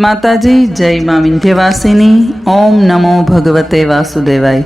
માતાજી, જય મા વિંધ્યવાસિની, ઓમ નમો ભગવતે વાસુદેવાય.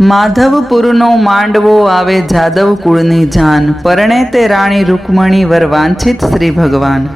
માધવપુરનો માંડવો આવે જાદવ કુળની જાન, પરણે તે રાણી રૂકમણી વર વાંછિત શ્રી ભગવાન.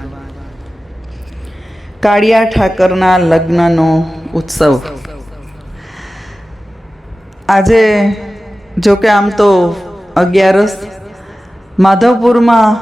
કાળિયા ઠાકરના લગ્નનો ઉત્સવ. આજે જો કે આમ તો અગિયારસ, માધવપુરમાં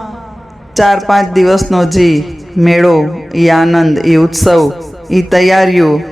ચાર પાંચ દિવસનો જે મેળો, એ આનંદ, એ ઉત્સવ, એ તૈયારીઓ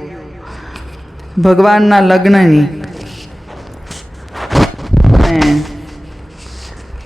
ભગવાનના લગ્નની.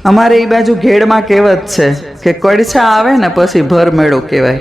અમારે એ બાજુ ઘેડમાં કહેવત છે કે કડછા આવે ને પછી ભર મેળો કહેવાય.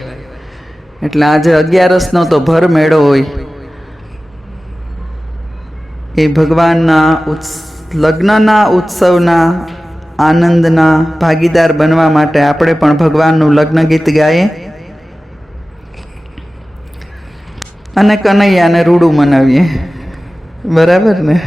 એટલે આજે અગિયારસનો તો ભર મેળો હોય. એ ભગવાનના ઉત્સ, લગ્નના ઉત્સવના આનંદના ભાગીદાર બનવા માટે આપણે પણ ભગવાનનું લગ્ન ગીત ગાઈએ. અને કનૈયાને રૂડું મનાવીએ. બરાબર ને?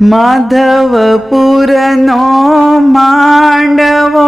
માધવપુરનો માંડવો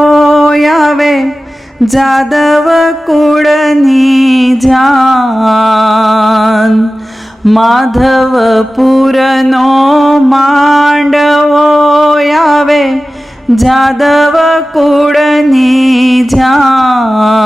આવે જાદવ કુળની જાન. માધવપુરનો માંડવો આવે જાદવ કુળની જાન.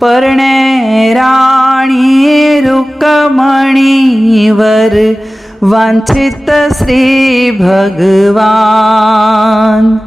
પરણે રાણી રૂકમણી વર વાંછિત શ્રી ભગવાન.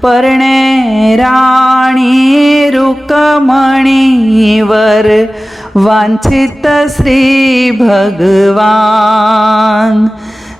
પરણે રાણી રૂકમણી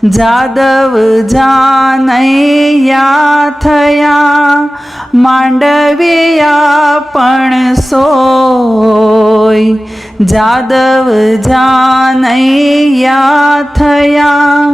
જાદવ જાનૈયા થયા, માંડવિયા પણ સોય. જાદવ જાનૈયા થયા,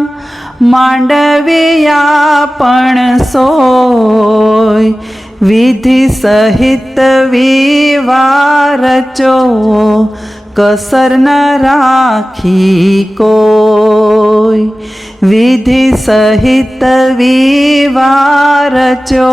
માંડવિયા પણ સોય. વિધિ સહિત વિવારચો કસર ન રાખી કોઈ વિધિ સહિત વિવારચો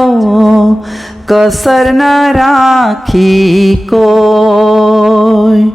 કસર ન રાખી કોઈ.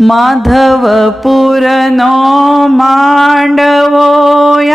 માધવપુરનો માંડવો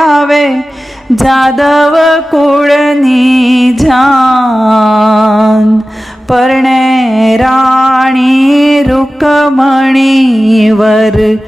આવે, જાદવ કુળની જાન. પરણે રાણી રૂકમણી વર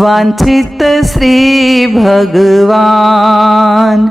વાંછિત શ્રી ભગવાન.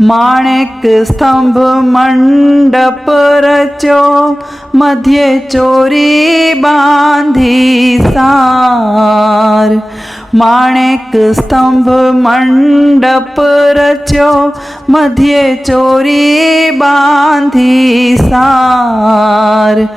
માણેક સ્તંભ મંડપ રચો, મધ્યે ચોરી બાંધી સાર. માણેક સ્તંભ મંડપ રચ્યો મધ્યે ચોરી બાંધી સાર.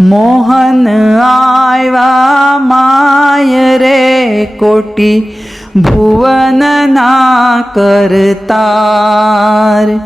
મોહન આવ્યા માય રે કોટી ભુવનના કરતાર.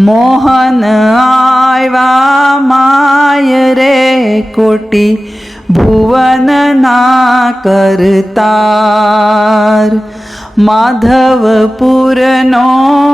મોહન આવ્યા માય રે કોટી ભુવનના કરતાર. માધવપુરનો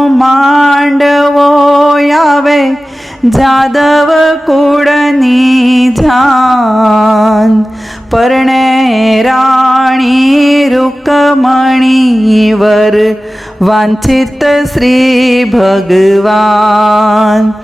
માંડવો આવે જાદવ કુળની જાન, પરણે રાણી રૂકમણીવર, વાંછિત શ્રી ભગવાન.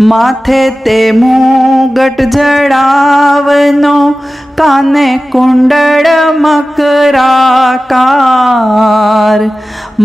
માથે તે મુગટ જડાવનો, કાને કુંડળ મકરાકાર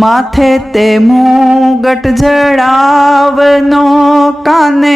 માથે તે મુગટ જડાવનો કાને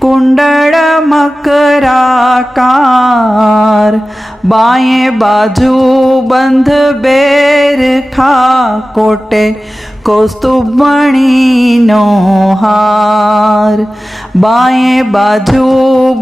કુંડળ મકરાકાર. બાયે બાજુ બંધ બેર ખા કોટે કૌસ્તુભમણીનો હાર. બાયે બાજુ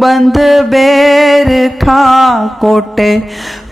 બંધ બેર ખા કોટે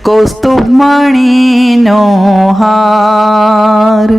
કૌસ્તુભમણીનો હાર.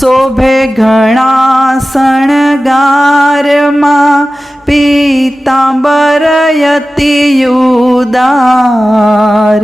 શોભે ઘણા શણગારમાં પીતાંબરયતિયુદાર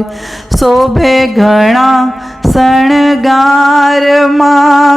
શોભે ઘણા શણગારમાં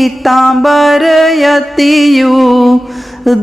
પીતાંબરયતિયુ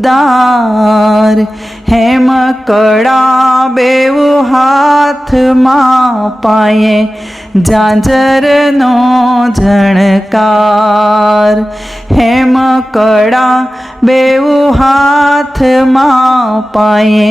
દાર હેમ કડા બેવ હાથ હાથમાં પાયે ઝાંઝરનો ઝણકાર હેમ કડા બેવ હાથમાં પાયે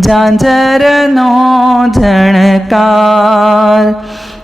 ઝાંઝરનો ઝણકાર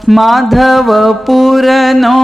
માધવપુરનો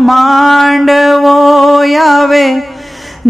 માંડવો આવે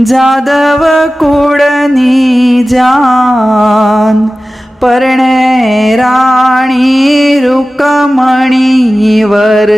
જાદવ કુળની જાન પરણે રાણી રૂકમણીવર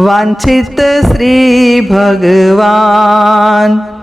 વાંછિત શ્રી ભગવાન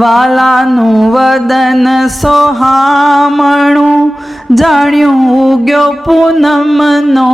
વાલાનું વદન સોહામણું જાણ્યું ઉગ્યો પૂનમનો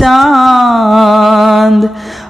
ચાંદ.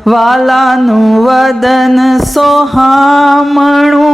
વાલાનું વદન સોહામણું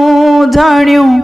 જાણ્યું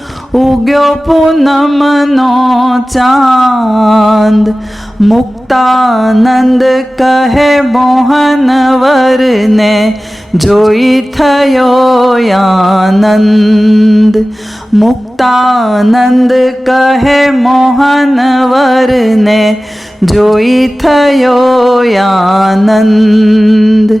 ઉગ્યો પૂનમનો ચાંદ. મુક્તાનંદ કહે મોહનવરને જોઈ થયો આનંદ. મુક્તાનંદ કહે મોહનવરને જોઈ થયો આનંદ.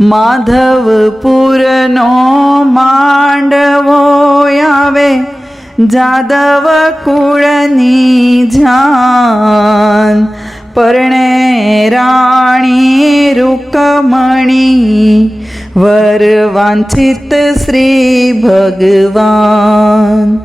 માધવપુરનો માંડવો આવે. दव कूळनीमणि वर श्री भगवान्।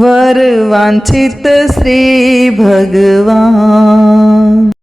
वर वञ्चितश्री भगवान्।